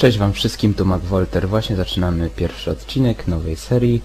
Cześć wam wszystkim, tu MacWolter. Właśnie zaczynamy pierwszy odcinek nowej serii,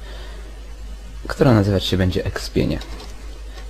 która nazywać się będzie Expienie.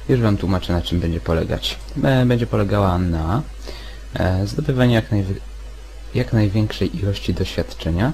Już wam tłumaczę na czym będzie polegać. E, Będzie polegała na e, zdobywaniu jak, jak największej ilości doświadczenia,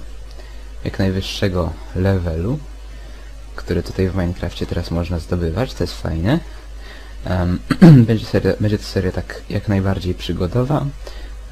jak najwyższego levelu, który tutaj w Minecrafcie teraz można zdobywać, to jest fajne. Będzie, seria, będzie to seria tak jak najbardziej przygodowa,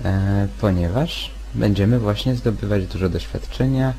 e, ponieważ będziemy właśnie zdobywać dużo doświadczenia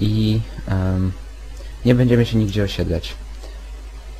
i em, nie będziemy się nigdzie osiedlać.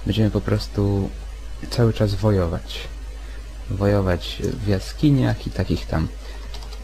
Będziemy po prostu cały czas wojować. Wojować w jaskiniach i takich tam.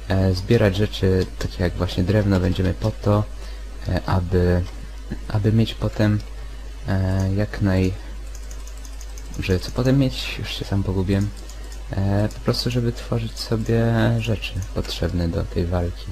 E, zbierać rzeczy takie jak właśnie drewno będziemy po to, e, aby, aby mieć potem e, jak naj... Że co potem mieć? Już się sam pogubiłem. E, po prostu, żeby tworzyć sobie rzeczy potrzebne do tej walki.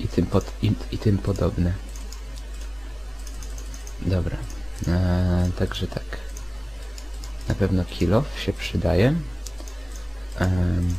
I tym, pod, i, i tym podobne. Dobra. E, także tak. Na pewno kilof się przydaje. Em,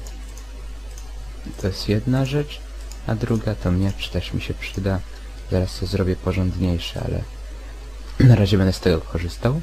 to jest jedna rzecz. A druga to miecz też mi się przyda. Zaraz to zrobię porządniejsze, ale na razie będę z tego korzystał.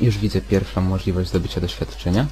Już widzę pierwszą możliwość zdobycia doświadczenia.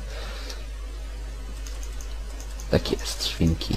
Tak jest, świnki.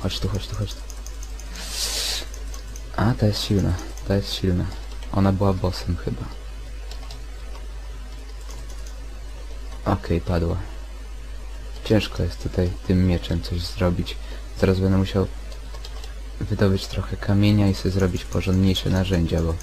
Chodź tu, chodź tu, chodź tu. A, ta jest silna, ta jest silna. Ona była bossem chyba. Okej, padła. Ciężko jest tutaj tym mieczem coś zrobić. Zaraz będę musiał wydobyć trochę kamienia i sobie zrobić porządniejsze narzędzia, bo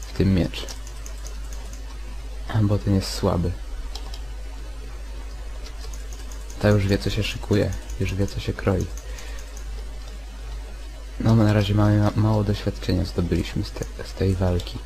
w tym miecz. Bo ten jest słaby. Ta już wie co się szykuje, już wie co się kroi. No na razie mamy ma mało doświadczenia zdobyliśmy z, te z tej walki.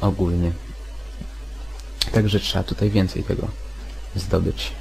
Ogólnie. Także trzeba tutaj więcej tego zdobyć.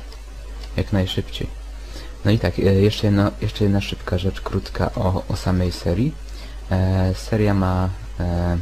Jak najszybciej. No i tak, e, jeszcze jedna, jeszcze jedna szybka rzecz, krótka o, o samej serii. E, seria ma... E,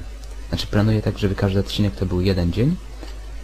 znaczy planuję tak, żeby każdy odcinek to był jeden dzień.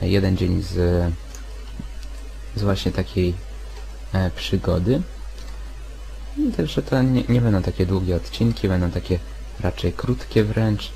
Jeden dzień z, z właśnie takiej e, przygody. I Także to nie, nie będą takie długie odcinki, będą takie raczej krótkie wręcz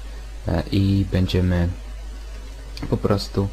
e, i będziemy po prostu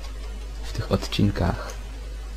w tych odcinkach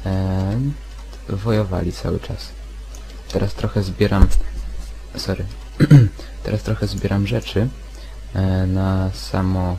e, wojowali cały czas. Teraz trochę zbieram... Sorry. Teraz trochę zbieram rzeczy e, na samo...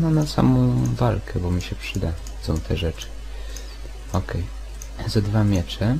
no na samą walkę, bo mi się przyda są te rzeczy. Okej. Ze dwa miecze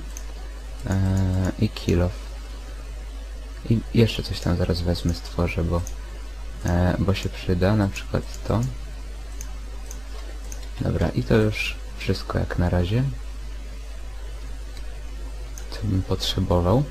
e, i kilof. I jeszcze coś tam zaraz wezmę, stworzę, bo, e, bo się przyda, na przykład to. Dobra, i to już wszystko jak na razie. Co bym potrzebował.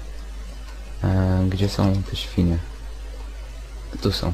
E, gdzie są te świnie? Tu są.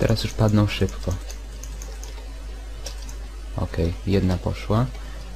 Teraz już padną szybko. Okej, jedna poszła.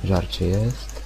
Żarcie jest.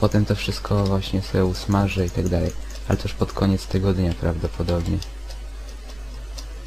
Potem to wszystko właśnie sobie usmażę i tak dalej. Ale to już pod koniec tego dnia prawdopodobnie.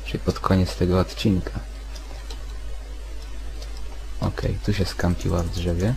Czyli pod koniec tego odcinka. Okej, tu się skampiła w drzewie.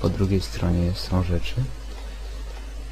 Po drugiej stronie są rzeczy.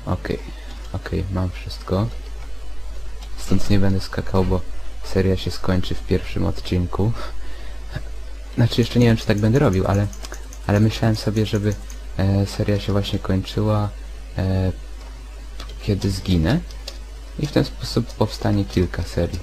Okej, okej, mam wszystko. Stąd nie będę skakał, bo seria się skończy w pierwszym odcinku. Znaczy jeszcze nie wiem, czy tak będę robił, ale, ale myślałem sobie, żeby e, seria się właśnie kończyła, e, kiedy zginę. I w ten sposób powstanie kilka serii.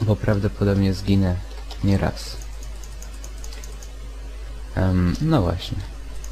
Bo prawdopodobnie zginę nie raz. Em, no właśnie.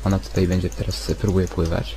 Ona tutaj będzie teraz próbuje pływać.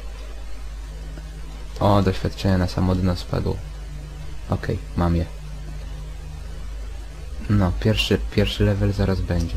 O, doświadczenie na samo dno spadło. Okej, mam je. No, pierwszy, pierwszy level zaraz będzie.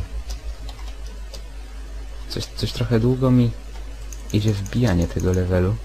Coś, coś trochę długo mi idzie wbijanie tego levelu.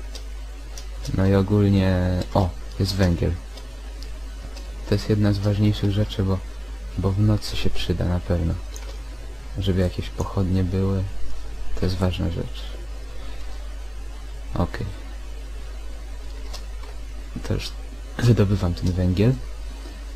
No i ogólnie... O, jest węgiel. To jest jedna z ważniejszych rzeczy, bo, bo w nocy się przyda na pewno. Żeby jakieś pochodnie były. To jest ważna rzecz. Okej. To już wydobywam ten węgiel.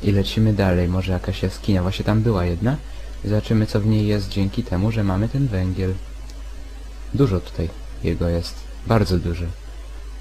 I lecimy dalej. Może jakaś jaskinia. Właśnie tam była jedna. Zobaczymy co w niej jest dzięki temu, że mamy ten węgiel. Dużo tutaj jego jest. Bardzo duży.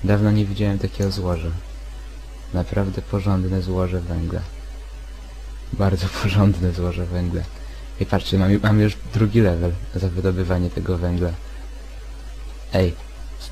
Dawno nie widziałem takiego złoża. Naprawdę porządne złoże węgla. Bardzo porządne złoże węgla. I patrzcie, mam, mam już drugi level za wydobywanie tego węgla. Ej,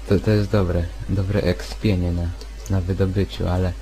to, to jest dobre. Dobre ekspienie na, na wydobyciu, ale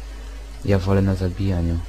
ja wolę na zabijaniu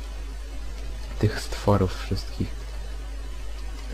tych stworów wszystkich.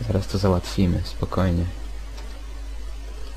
Zaraz to załatwimy, spokojnie.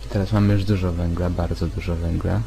I teraz mamy już dużo węgla, bardzo dużo węgla.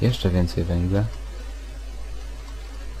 Jeszcze więcej węgla.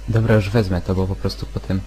Dobra, już wezmę to, bo po prostu potem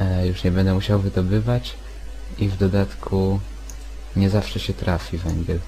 e, już nie będę musiał wydobywać i w dodatku nie zawsze się trafi węgiel.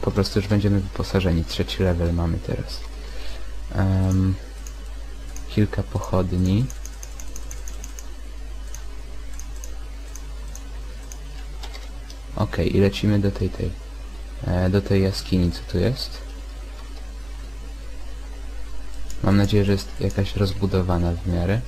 Po prostu już będziemy wyposażeni. Trzeci level mamy teraz. Em, kilka pochodni. Okej, i lecimy do tej tej. E, do tej jaskini, co tu jest. Mam nadzieję, że jest jakaś rozbudowana w miarę.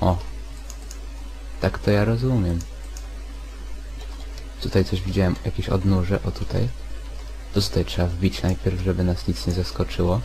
O. Tak to ja rozumiem. Tutaj coś widziałem, jakieś odnóże, o tutaj. To tutaj trzeba wbić najpierw, żeby nas nic nie zaskoczyło.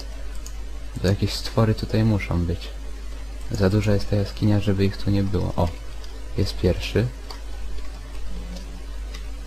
Bo jakieś stwory tutaj muszą być. Za duża jest ta jaskinia, żeby ich tu nie było. O, jest pierwszy.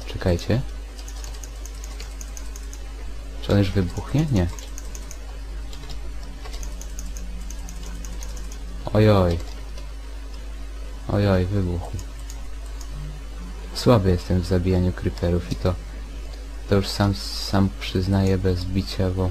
Czekajcie. Czy on już wybuchnie? Nie. Ojoj. Ojoj, wybuchł. Słaby jestem w zabijaniu creeperów i to to już sam sam przyznaję bez bicia, bo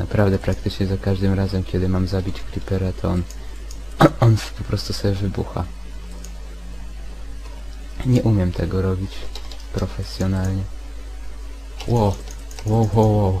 naprawdę praktycznie za każdym razem, kiedy mam zabić creepera, to on on po prostu sobie wybucha. Nie umiem tego robić profesjonalnie. Wow, wow, wow, wow.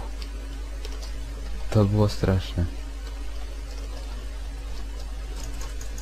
To było straszne.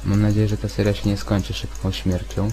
Mam nadzieję, że ta seria się nie skończy szybką śmiercią.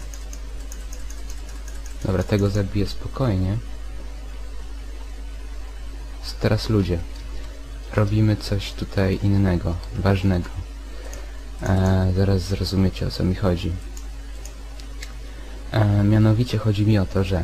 Dobra, tego zabiję spokojnie. Teraz ludzie. Robimy coś tutaj innego, ważnego. E, zaraz zrozumiecie o co mi chodzi. E, mianowicie chodzi mi o to, że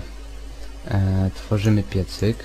e, tworzymy piecyk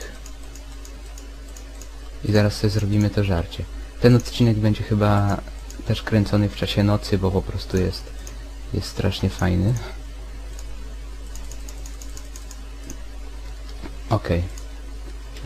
i zaraz sobie zrobimy to żarcie. Ten odcinek będzie chyba też kręcony w czasie nocy, bo po prostu jest, jest strasznie fajny. Okej.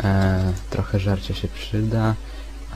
E, Trochę żarcia się przyda.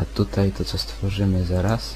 A tutaj to co stworzymy zaraz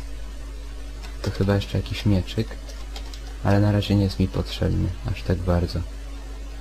to chyba jeszcze jakiś mieczyk. Ale na razie nie jest mi potrzebny aż tak bardzo.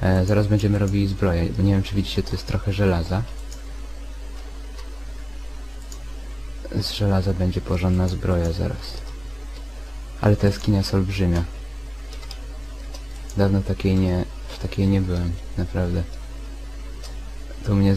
E, zaraz będziemy robili zbroję, bo nie wiem czy widzicie, to jest trochę żelaza. Z żelaza będzie porządna zbroja zaraz. Ale ta jaskinia jest olbrzymia. Dawno takiej nie, w takiej nie byłem, naprawdę. To mnie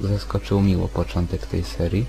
zaskoczył miło początek tej serii.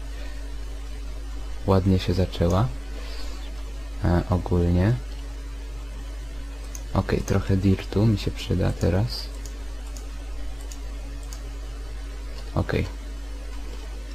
Ładnie się zaczęła. E, ogólnie. Okej, trochę dirtu mi się przyda teraz. Okej.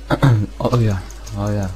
o ja, o ja.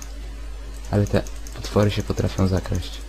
Ale te potwory się potrafią zakraść.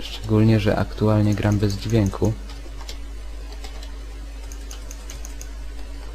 Szczególnie, że aktualnie gram bez dźwięku.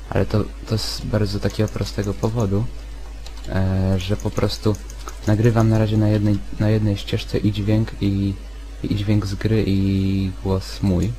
Ale to, to z bardzo takiego prostego powodu, że po prostu nagrywam na razie na jednej, na jednej ścieżce i dźwięk i, i dźwięk z gry i głos mój.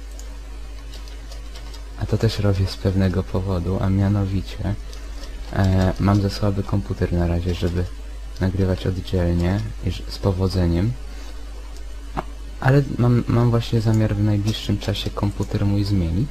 A to też robię z pewnego powodu, a mianowicie e, mam za słaby komputer na razie, żeby nagrywać oddzielnie z powodzeniem. Ale mam, mam właśnie zamiar w najbliższym czasie komputer mój zmienić.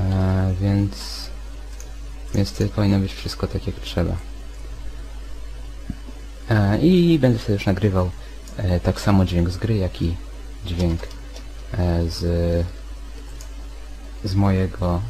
E, więc więc to powinno być wszystko tak jak trzeba. E, I będę sobie już nagrywał e, tak samo dźwięk z gry, jak i dźwięk e, z z mojego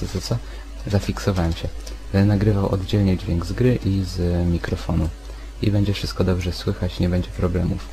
co co co? Zafiksowałem się. Będę nagrywał oddzielnie dźwięk z gry i z mikrofonu. I będzie wszystko dobrze słychać, nie będzie problemów.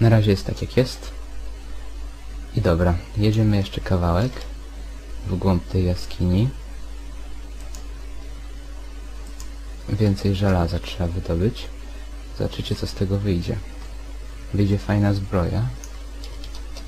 Na razie jest tak jak jest. I dobra, jedziemy jeszcze kawałek w głąb tej jaskini. Więcej żelaza trzeba wydobyć. Zobaczycie co z tego wyjdzie. Wyjdzie fajna zbroja.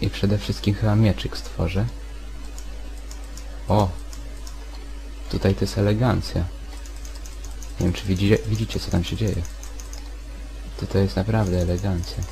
I przede wszystkim chyba mieczyk stworzę. O! Tutaj to jest elegancja. Nie wiem, czy widzicie, widzicie co tam się dzieje. To to jest naprawdę elegancja.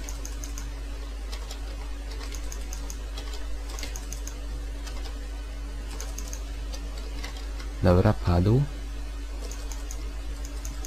Dobra, padł.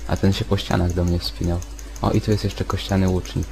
A ten się po ścianach do mnie wspinał. O, i tu jest jeszcze kościany łucznik.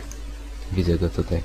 Widzę go tutaj.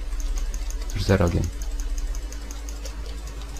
Już za rogiem.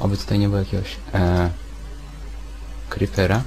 Oby tutaj nie było jakiegoś... E, creepera.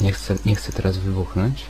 Nie chcę, nie chcę teraz wybuchnąć.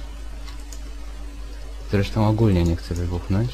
Zresztą ogólnie nie chcę wybuchnąć.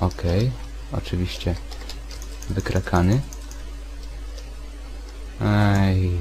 Okej. Oczywiście. Wykrakany. Ej.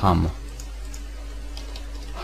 Ham.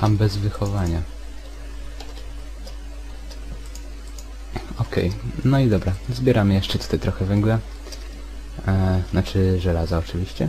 Ham bez wychowania. Okej, no i dobra. Zbieramy jeszcze tutaj trochę węgla. E, znaczy żelaza oczywiście.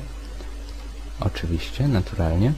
Oczywiście, naturalnie.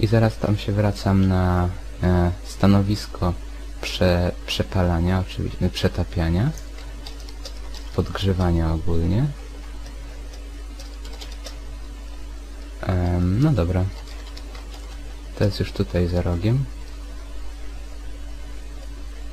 I zaraz tam się wracam na e, stanowisko prze, przepalania, oczywiście, przetapiania. Podgrzewania ogólnie. Em, no dobra. To jest już tutaj za rogiem.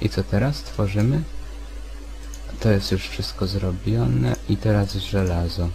I co teraz? Tworzymy. To jest już wszystko zrobione i teraz żelazo.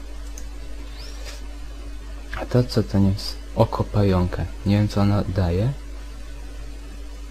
A to co to nie jest? Oko pająka. Nie wiem co ono daje.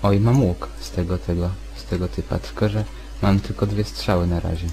Oj, mam łuk z tego, tego, z tego typa, tylko że mam tylko dwie strzały na razie.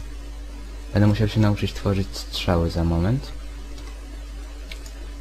Będę musiał się nauczyć tworzyć strzały za moment.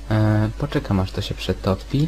Eee, poczekam aż to się przetopi,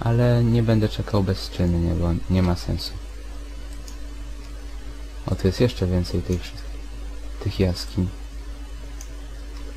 ale nie będę czekał bezczynnie, bo nie ma sensu. O, tu jest jeszcze więcej tych wszystkich, tych jaskiń.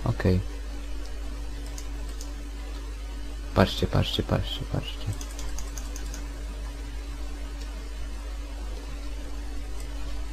Okej. Patrzcie, patrzcie, patrzcie, patrzcie.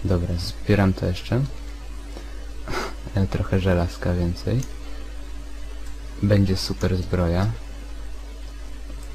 Dobra, zbieram to jeszcze. E, Trochę żelazka więcej. Będzie super zbroja.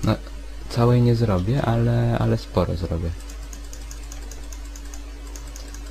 No, całej nie zrobię, ale, ale sporo zrobię.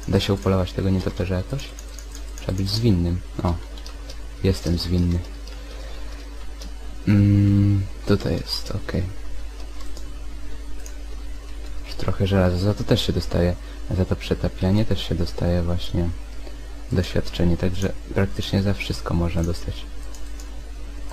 Da się upolować tego nietoperza jakoś? Trzeba być zwinnym. O, jestem zwinny. Mm, tutaj jest, okej. Już trochę żelaza, za to też się dostaje, za to przetapianie też się dostaje właśnie doświadczenie, także praktycznie za wszystko można dostać.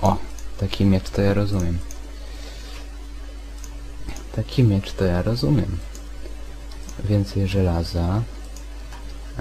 O, taki miecz to ja rozumiem. Taki miecz to ja rozumiem. Więcej żelaza.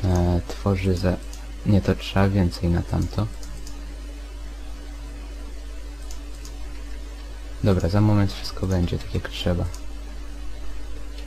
E, tworzy za... Nie, to trzeba więcej na tamto. Dobra, za moment wszystko będzie tak jak trzeba.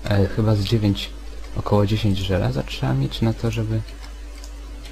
E, chyba z 9, około 10 żelaza trzeba mieć na to, żeby...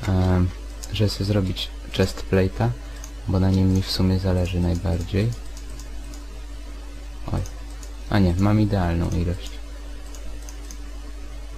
E, żeby sobie zrobić chest plate'a, bo na nim mi w sumie zależy najbardziej. A nie, mam idealną ilość.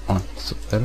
O, super.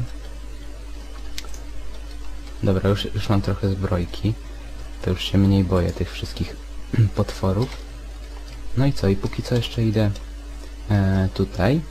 Dobra, już, już mam trochę zbrojki. To już się mniej boję tych wszystkich potworów. No i co? I póki co jeszcze idę e, tutaj.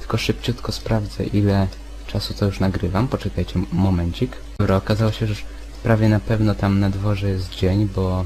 Tylko szybciutko sprawdzę ile czasu to już nagrywam. Poczekajcie momencik. Dobra, okazało się, że prawie na pewno tam na dworze jest dzień, bo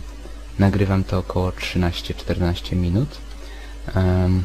nagrywam to około 13-14 minut. Em,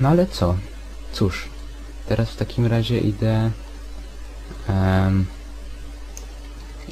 no ale co? Cóż, teraz w takim razie idę... em,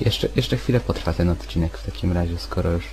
jeszcze, jeszcze chwilę potrwa ten odcinek w takim razie, skoro już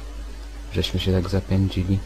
żeśmy się tak zapędzili.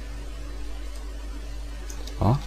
O!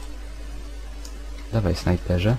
Dawaj, snajperze.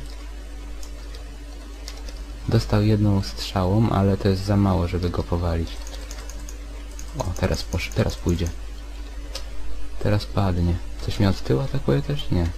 Dostał jedną strzałą, ale to jest za mało, żeby go powalić. O, teraz posz... teraz pójdzie. Teraz padnie. Coś mnie od tyłu atakuje też? Nie.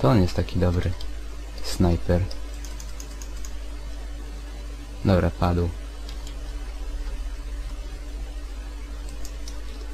To on jest taki dobry. Snajper. Dobra, padł.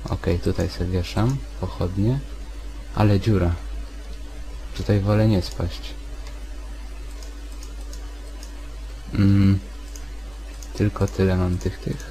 Okej, tutaj sobie wieszam pochodnie. Ale dziura. Tutaj wolę nie spaść. Mm, tylko tyle mam tych tych.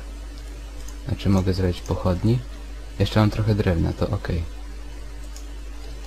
Znaczy mogę zrobić pochodni. Jeszcze mam trochę drewna, to okej.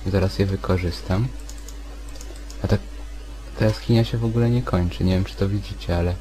Zaraz je wykorzystam. A tak ta jaskinia się w ogóle nie kończy. Nie wiem czy to widzicie, ale...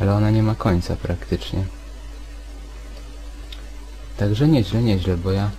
Ale ona nie ma końca praktycznie. Także nieźle, nieźle, bo ja...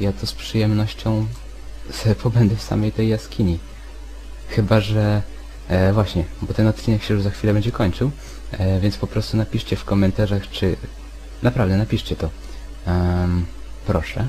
Ja to z przyjemnością sobie pobędę w samej tej jaskini. Chyba, że... E, właśnie, bo ten odcinek się już za chwilę będzie kończył, e, więc po prostu napiszcie w komentarzach, czy... Naprawdę, napiszcie to. Em, proszę.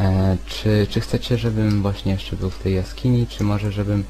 E, czy, czy chcecie, żebym właśnie jeszcze był w tej jaskini, czy może żebym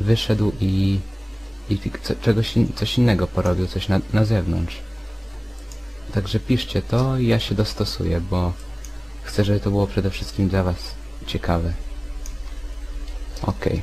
wyszedł i, i co, czegoś in, coś innego porobił, coś na, na zewnątrz. Także piszcie to i ja się dostosuję, bo chcę, żeby to było przede wszystkim dla was ciekawe. Okej.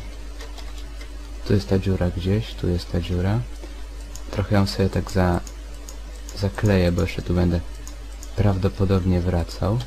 Tu jest ta dziura gdzieś, tu jest ta dziura. Trochę ją sobie tak za, zakleję, bo jeszcze tu będę prawdopodobnie wracał.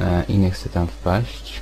E, I nie chcę tam wpaść.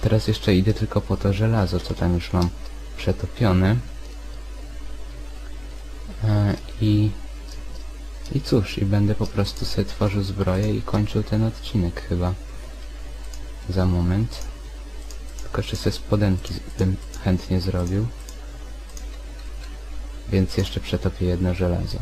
Teraz jeszcze idę tylko po to żelazo, co tam już mam przetopione. E, I... I cóż, i będę po prostu sobie tworzył zbroję i kończył ten odcinek chyba. Za moment. Tylko jeszcze sobie spodenki bym chętnie zrobił. Więc jeszcze przetopię jedno żelazo.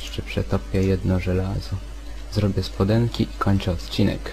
Jeszcze przetopię jedno żelazo. Zrobię spodenki i kończę odcinek.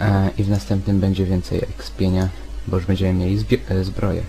E, I w następnym będzie więcej ekspienia, bo już będziemy mieli e, zbroję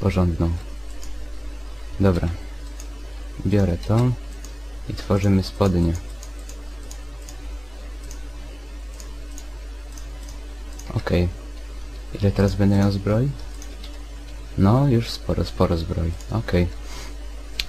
porządną. Dobra. Biorę to i tworzymy spodnie. Okej. Ile teraz będę miał zbroi? No, już sporo, sporo zbroi. Okej.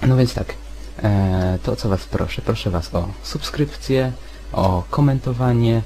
No więc tak. E, to co was proszę, proszę was o subskrypcję, o komentowanie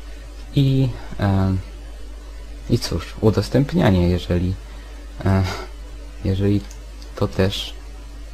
i e, i cóż, udostępnianie, jeżeli e, jeżeli to też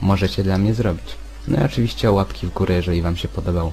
możecie dla mnie zrobić. No i oczywiście o łapki w górę, jeżeli wam się podobał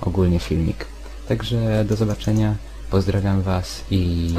ogólnie filmik. Także do zobaczenia, pozdrawiam was i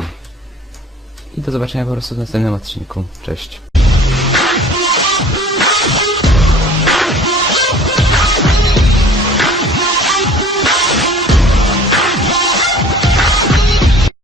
i do zobaczenia po prostu w następnym odcinku. Cześć.